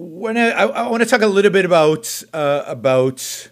when I, I, I want to talk a little bit about uh, about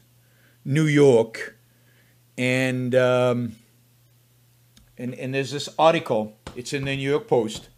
New York, and um, and and there's this article. It's in the New York Post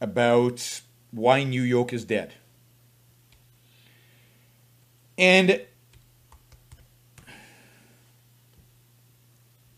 about why New York is dead, and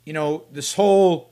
you know this whole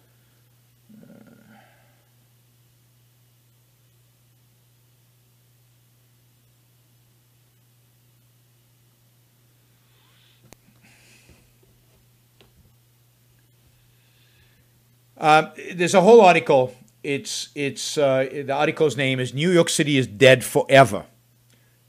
Uh, there's a whole article. It's it's uh, the article's name is "New York City is Dead Forever."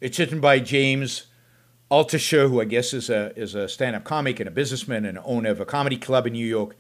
It's written by James Altucher, who I guess is a is a stand-up comic and a businessman and owner of a comedy club in New York,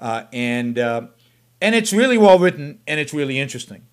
uh, and uh, and it's really well written and it's really interesting.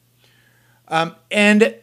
Um, and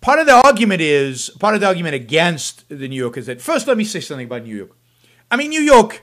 part of the argument is part of the argument against the New York is that first let me say something about New York. I mean, New York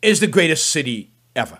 is the greatest city ever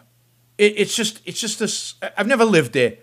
it, it's just it's just this. I've never lived there,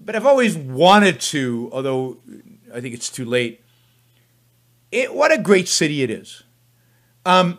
but I've always wanted to. Although I think it's too late. It, what a great city it is. Um,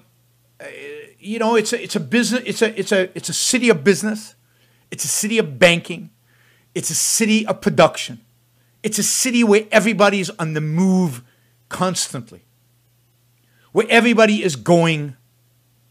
you know, it's a it's a business. It's a it's a it's a city of business. It's a city of banking. It's a city of production. It's a city where everybody's on the move constantly. Where everybody is going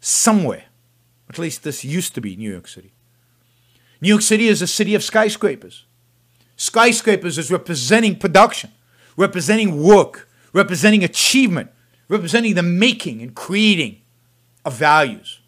somewhere. At least this used to be New York City. New York City is a city of skyscrapers. Skyscrapers is representing production, representing work, representing achievement, representing the making and creating of values.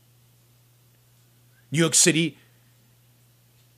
New York City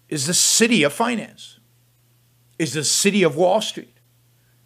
is the city of finance, is the city of Wall Street.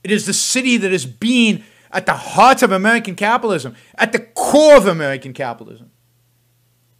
It is the city that has been at the heart of American capitalism, at the core of American capitalism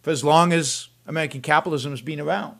for as long as American capitalism has been around.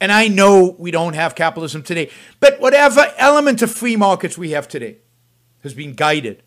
And I know we don't have capitalism today, but whatever element of free markets we have today has been guided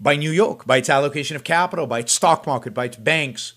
by New York, by its allocation of capital, by its stock market, by its banks,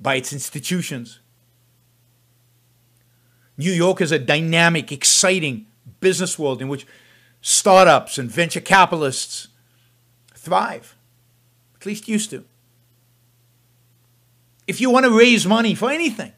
by its institutions. New York is a dynamic, exciting business world in which startups and venture capitalists thrive, at least used to if you want to raise money for anything.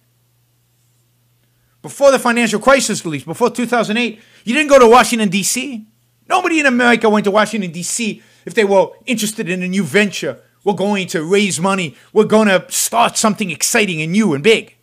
Before the financial crisis, at least, before 2008, you didn't go to Washington, D.C. Nobody in America went to Washington, D.C. if they were interested in a new venture. We're going to raise money. We're going to start something exciting and new and big.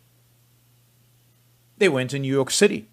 They went to New York City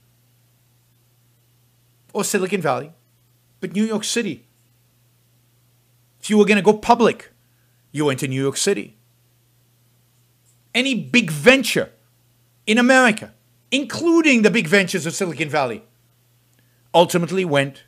or Silicon Valley, but New York City. If you were going to go public, you went to New York City any big venture in America, including the big ventures of Silicon Valley, ultimately went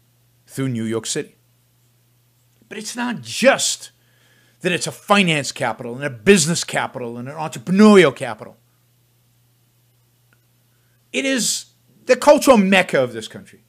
through New York City. But it's not just that it's a finance capital and a business capital and an entrepreneurial capital. It is the cultural mecca of this country.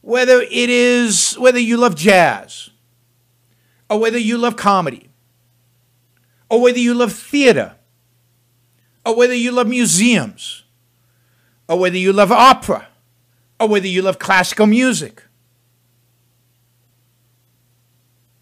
Whether it is whether you love jazz, or whether you love comedy, or whether you love theater, or whether you love museums, or whether you love opera, or whether you love classical music.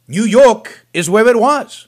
New York is where it was.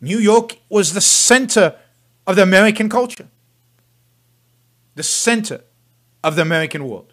New York was the center of the American culture, the center of the American world.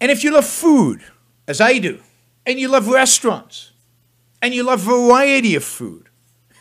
And if you love food, as I do, and you love restaurants, and you love variety of food.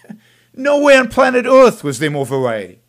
Nowhere on planet Earth was there more variety.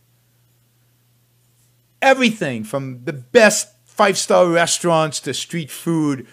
Everything from the best five star restaurants to street food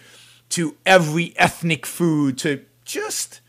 to every ethnic food to just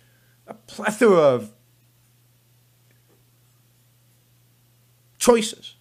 a plethora of choices.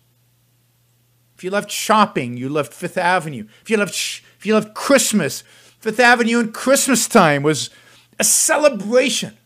If you loved shopping, you loved Fifth Avenue. If you loved, if you loved Christmas, Fifth Avenue in Christmas time was a celebration.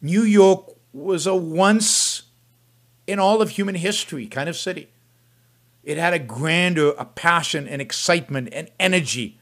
New York was a once in all of human history kind of city. It had a grandeur, a passion, and excitement and energy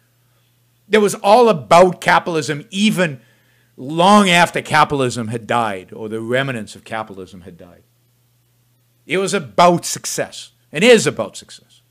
that was all about capitalism, even long after capitalism had died or the remnants of capitalism had died. It was about success and is about success.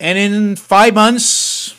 And in five months,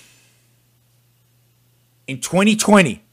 in 2020,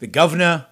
the governor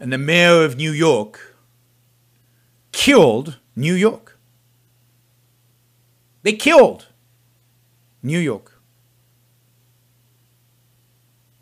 and the mayor of New York killed New York. They killed New York.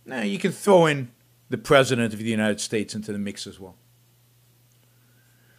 Now you can throw in the President of the United States into the mix as well.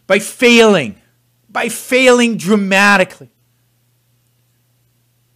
By failing, by failing dramatically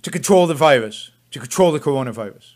to control the virus, to control the coronavirus,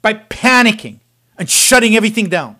by panicking and shutting everything down,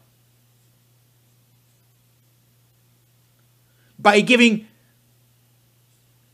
by giving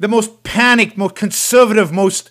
the most panicked, most conservative, most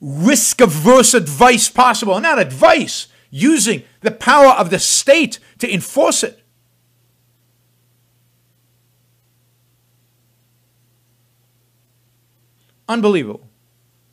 risk averse advice possible. Not advice, using the power of the state to enforce it. Unbelievable.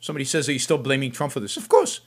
Somebody says, Are you still blaming Trump for this? Of course.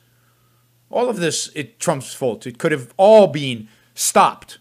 All of this, it Trump's fault. It could have all been stopped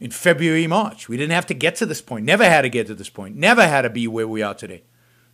in February, March. We didn't have to get to this point. Never had to get to this point. Never had to be where we are today.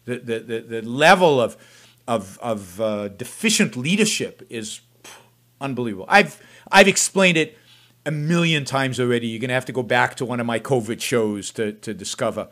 The, the, the, the level of, of, of uh, deficient leadership is unbelievable. I've, I've explained it a million times already. You're going to have to go back to one of my COVID shows to, to discover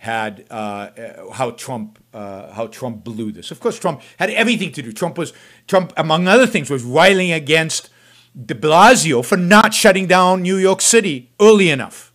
had uh, how Trump uh, how Trump blew this. Of course, Trump had everything to do. Trump was Trump, among other things, was riling against De Blasio for not shutting down New York City early enough.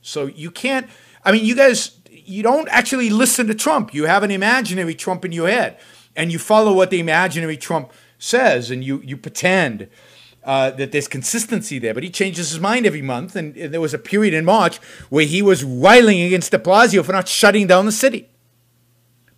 So you can't. I mean, you guys, you don't actually listen to Trump. You have an imaginary Trump in your head, and you follow what the imaginary Trump says, and you you pretend uh, that there's consistency there. But he changes his mind every month. And there was a period in March where he was riling against de Blasio for not shutting down the city.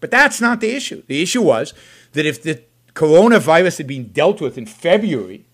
But that's not the issue. The issue was that if the coronavirus had been dealt with in February,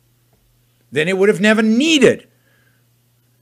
then it would have never needed,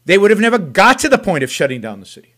they would have never got to the point of shutting down the city.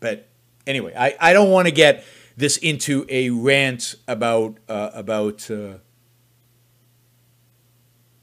But anyway, I, I don't want to get this into a rant about uh, about uh,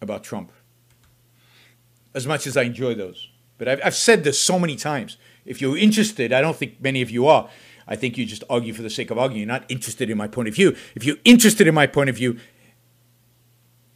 about Trump. As much as I enjoy those. But I've, I've said this so many times. If you're interested, I don't think many of you are. I think you just argue for the sake of arguing. You're not interested in my point of view. If you're interested in my point of view,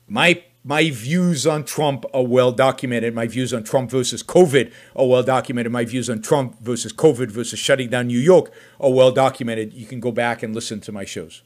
my my views on Trump are well documented. My views on Trump versus COVID are well documented. My views on Trump versus COVID versus shutting down New York are well documented. You can go back and listen to my shows.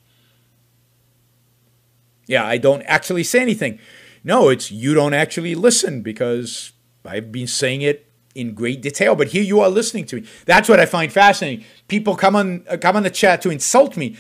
Yeah, I don't actually say anything. No, it's you don't actually listen because I've been saying it in great detail, but here you are listening to me. That's what I find fascinating. People come on uh, come on the chat to insult me,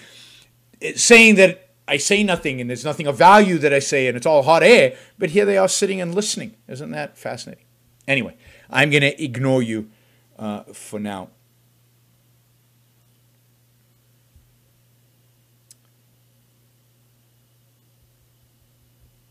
eh, saying that I say nothing and there's nothing of value that I say and it's all hot air, but here they are sitting and listening. Isn't that fascinating? Anyway, I'm going to ignore you uh, for now.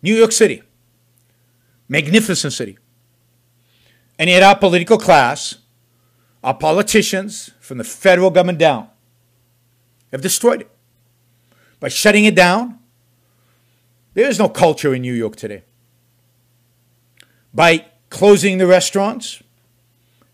New York City, magnificent city. And yet, our political class, our politicians, from the federal government down, have destroyed it. By shutting it down, there is no culture in New York today. By closing the restaurants,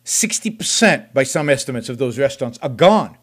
60% by some estimates of those restaurants are gone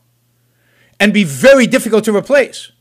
and be very difficult to replace.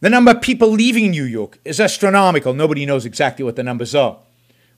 The number of people leaving New York is astronomical. Nobody knows exactly what the numbers are.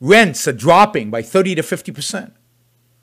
Rents are dropping by 30 to 50%.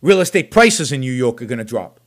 Real estate prices in New York are going to drop.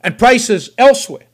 And prices elsewhere,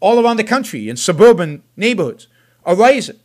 all around the country, in suburban neighborhoods, are rising.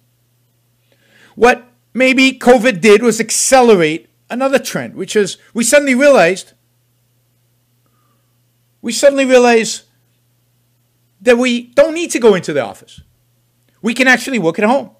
What maybe COVID did was accelerate another trend, which is we suddenly realized we suddenly realized that we don't need to go into the office we can actually work at home.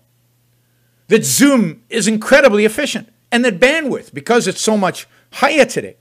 That Zoom is incredibly efficient, and that bandwidth, because it's so much higher today,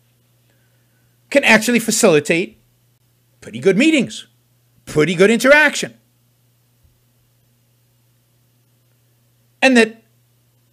can actually facilitate pretty good meetings, pretty good interaction. And that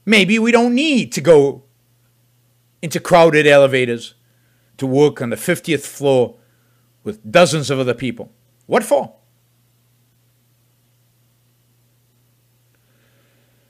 maybe we don't need to go into crowded elevators to work on the 50th floor with dozens of other people. What for?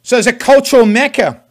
So, as a cultural mecca,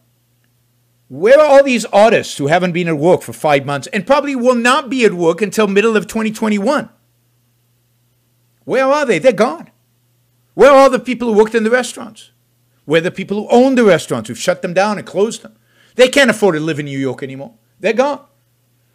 where are all these artists who haven't been at work for five months and probably will not be at work until middle of 2021? Where are they? They're gone. Where are the people who worked in the restaurants? Where are the people who owned the restaurants who've shut them down and closed them? They can't afford to live in New York anymore. They're gone.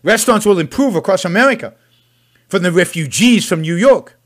Restaurants will improve across America from the refugees from New York.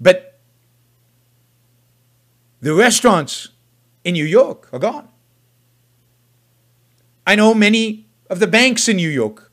But the restaurants in New York are gone. I know many of the banks in New York,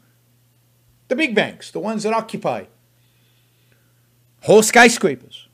the big banks, the ones that occupy whole skyscrapers.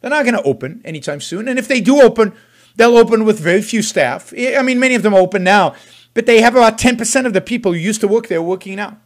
They're not going to open anytime soon. And if they do open, they'll open with very few staff. I mean, many of them open now, but they have about 10% of the people who used to work there working now.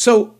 So,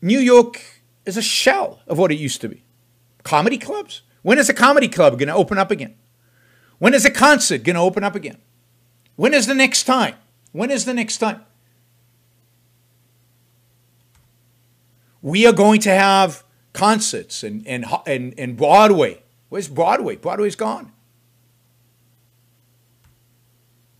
New York is a shell of what it used to be. Comedy clubs? When is a comedy club going to open up again? When is a concert going to open up again? When is the next time? When is the next time? We are going to have concerts and, and, and, and Broadway. Where's Broadway? Broadway's gone.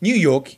New York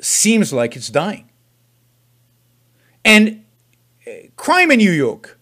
seems like it's dying. And uh, crime in New York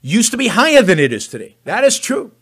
used to be higher than it is today. That is true.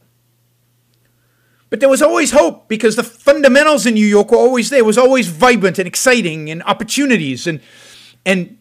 But there was always hope because the fundamentals in New York were always there. It was always vibrant and exciting and opportunities and and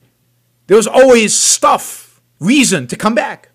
there was always stuff, reason to come back.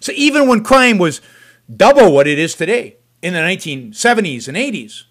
So even when crime was double what it is today in the 1970s and 80s,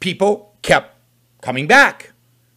people kept coming back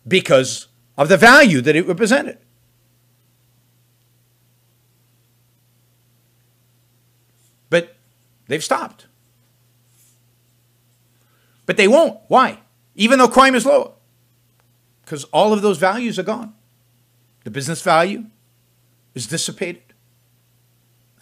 because of the value that it represented. But they've stopped. But they won't. Why? Even though crime is lower. Because all of those values are gone. The business value is dissipated.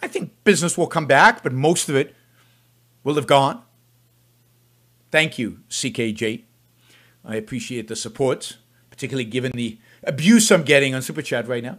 I think business will come back, but most of it will have gone. Thank you, CKJ. I appreciate the support, particularly given the abuse I'm getting on Super Chat right now.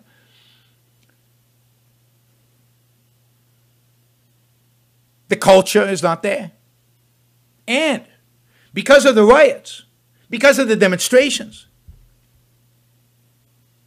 The culture is not there. And because of the riots, because of the demonstrations,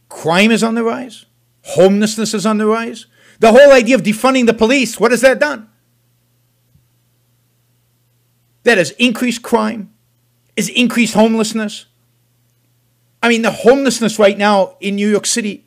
crime is on the rise, homelessness is on the rise. The whole idea of defunding the police, what has that done? That has increased crime, has increased homelessness. I mean, the homelessness right now in New York City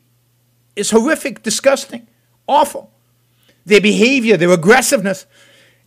is horrific, disgusting, awful. Their behavior, their aggressiveness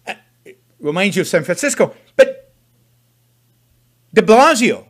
uh, reminds you of San Francisco. But de Blasio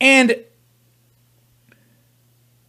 and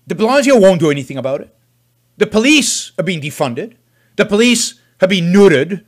de Blasio won't do anything about it. The police are being defunded. The police have been neutered.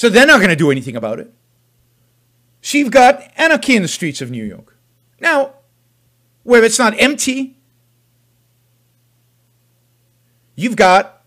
So they're not going to do anything about it. So you've got anarchy in the streets of New York. Now, where it's not empty, you've got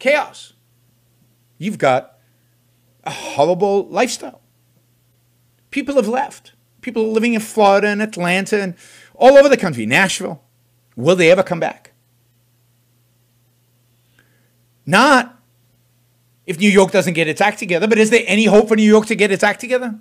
chaos. You've got a horrible lifestyle. People have left. People are living in Florida and Atlanta and all over the country, Nashville. Will they ever come back? Not if New York doesn't get its act together. But is there any hope for New York to get its act together?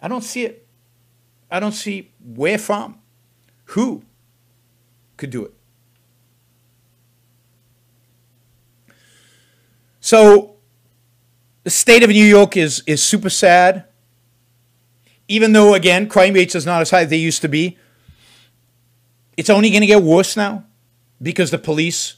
I don't see it. I don't see where from, who could do it. So the state of New York is, is super sad. Even though, again, crime rates is not as high as they used to be, it's only going to get worse now because the police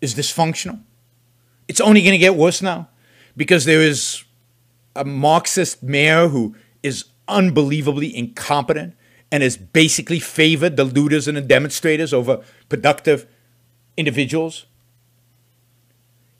is dysfunctional. It's only going to get worse now because there is a Marxist mayor who is unbelievably incompetent and has basically favored the looters and the demonstrators over productive individuals.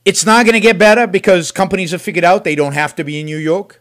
It's not going to get better because companies have figured out they don't have to be in New York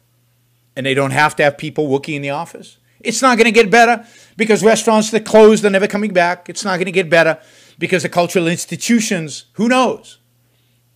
and they don't have to have people working in the office. It's not going to get better because restaurants that closed are never coming back. It's not going to get better because the cultural institutions, who knows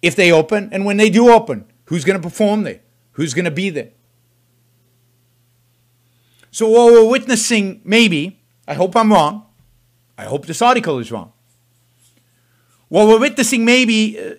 if they open and when they do open, who's going to perform there? Who's going to be there? So, what we're witnessing, maybe, I hope I'm wrong. I hope this article is wrong. What we're witnessing, maybe, uh,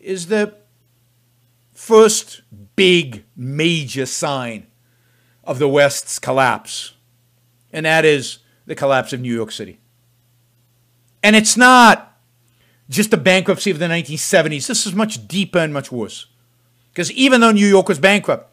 is the first big major sign of the West's collapse, and that is the collapse of New York City. And it's not just the bankruptcy of the 1970s. This is much deeper and much worse. Because even though New York was bankrupt,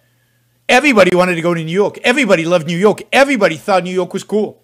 everybody wanted to go to New York. Everybody loved New York. Everybody thought New York was cool.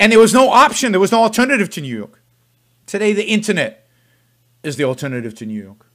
And there was no option, there was no alternative to New York. Today, the internet is the alternative to New York.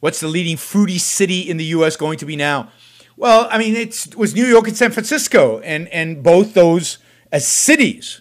What's the leading fruity city in the U.S. going to be now? Well, I mean, it was New York and San Francisco, and, and both those as cities.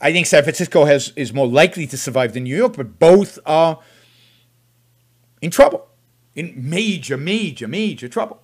I think San Francisco has is more likely to survive than New York, but both are in trouble, in major, major, major trouble.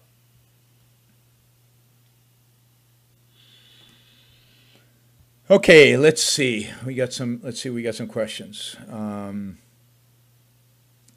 Okay, let's see. We got some. Let's see. We got some questions. Um,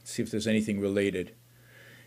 see if there's anything related.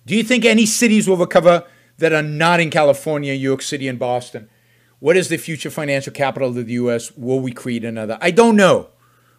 Do you think any cities will recover that are not in California, New York City, and Boston? What is the future financial capital of the U.S.? Will we create another? I don't know.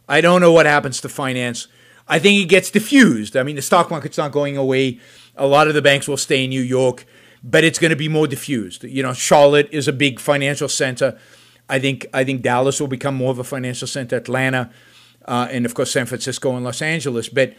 I don't know what happens to finance. I think it gets diffused. I mean, the stock market's not going away. A lot of the banks will stay in New York, but it's going to be more diffused. You know, Charlotte is a big financial center. I think I think Dallas will become more of a financial center. Atlanta, uh, and of course San Francisco and Los Angeles. But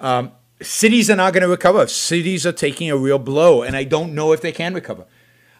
um, cities are not going to recover. Cities are taking a real blow, and I don't know if they can recover.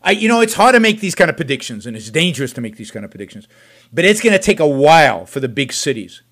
I, you know, it's hard to make these kind of predictions, and it's dangerous to make these kind of predictions. But it's going to take a while for the big cities,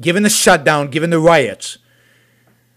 given the shutdown, given the riots,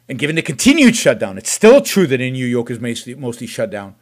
and given the continued shutdown. It's still true that in New York is mostly, mostly shut down.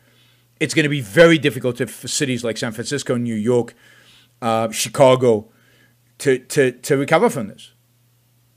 It's going to be very difficult for cities like San Francisco, New York, uh, Chicago, to, to, to recover from this.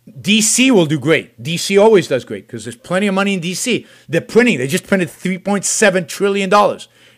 DC will do great. DC always does great because there's plenty of money in DC. They're printing. They just printed $3.7 trillion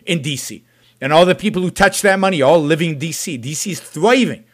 in DC. And all the people who touch that money all living in DC. DC is thriving.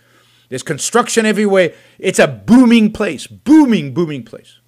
There's construction everywhere. It's a booming place, booming, booming place.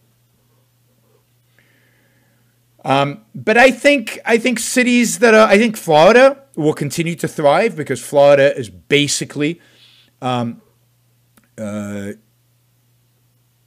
Um, but I think I think cities that are I think Florida will continue to thrive because Florida is basically um, uh,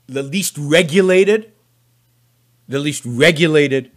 the least regulated, the least regulated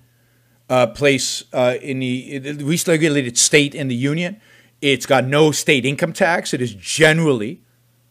uh, place uh, in the, least regulated state in the union. It's got no state income tax. It is generally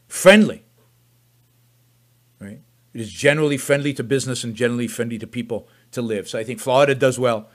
friendly. Right? It is generally friendly to business and generally friendly to people to live. So I think Florida does well.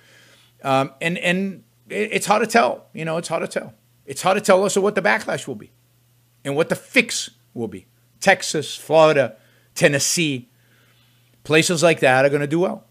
Um, and and it's hard to tell. You know, it's hard to tell. It's hard to tell also what the backlash will be and what the fix will be. Texas, Florida, Tennessee, places like that are going to do well.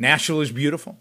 Nashville is beautiful.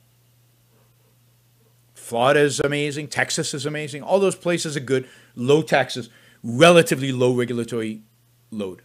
Florida is amazing. Texas is amazing. All those places are good. Low taxes, relatively low regulatory load.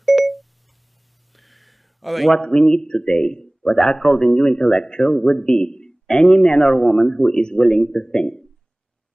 What we need today, what I call the new intellectual, would be any man or woman who is willing to think.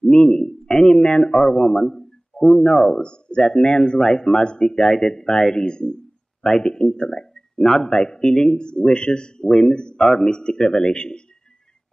Meaning, any man or woman who knows that man's life must be guided by reason, by the intellect not by feelings, wishes, whims, or mystic revelations.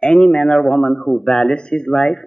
Any man or woman who values his life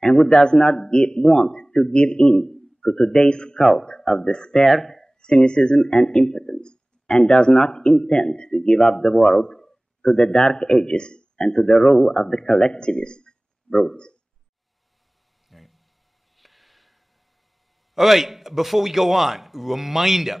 and who does not give, want to give in to today's cult of despair, cynicism, and impotence, and does not intend to give up the world to the dark ages and to the rule of the collectivist brute. All right, before we go on, reminder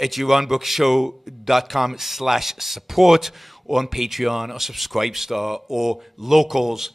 at yaronbrookshow.com slash support or on Patreon or Subscribestar or Locals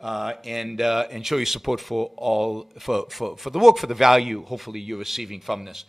uh, and uh, and show your support for all for, for, for the work for the value hopefully you're receiving from this.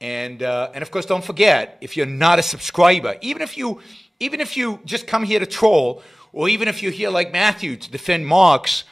And uh, and of course don't forget if you're not a subscriber even if you even if you just come here to troll or even if you're here like Matthew to defend Marx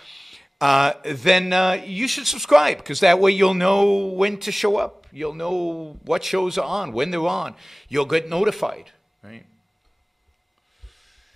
uh, then uh, you should subscribe because that way you'll know when to show up you'll know what shows are on when they're on you'll get notified right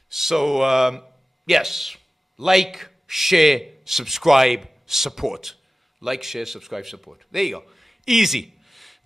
so um, yes like share, subscribe, support. Like, share, subscribe, support. There you go. Easy.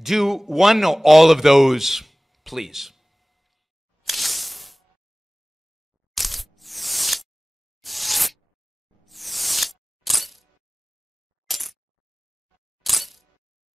Do one or all of those, please.